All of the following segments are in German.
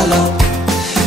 Galopp.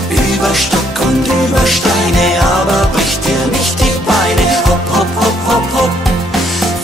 Über Stock und über Steine, aber brich dir nicht die Beine. Hopp, hopp, hopp, hopp, hopp,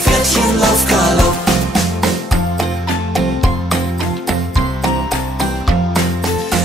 Pferdchen, lauf Galopp.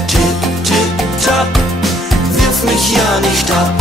Tipp, tipp, tapp, wirf mich ja nicht ab.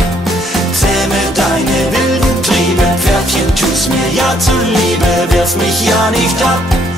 Zähme deine wilden Triebe, Pferdchen, tu's mir ja zuliebe, wirf mich ja nicht ab.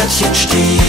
Pferdchen, steh.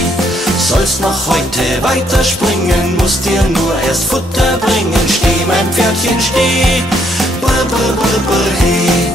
Sollst noch heute weiterspringen, musst dir nur erst Futter bringen. Steh, mein Pferdchen, steh. Brr, brr, brr, brr, hey.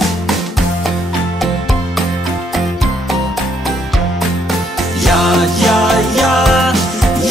Ja, ja, ja,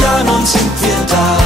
ja, nun sind wir da.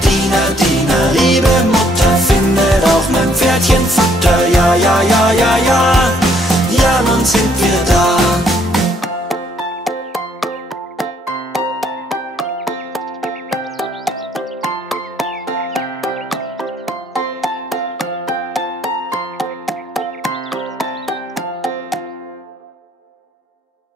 Diener, Diener, liebe Mutter, findet auch mein Pferdchen Futter. Ja.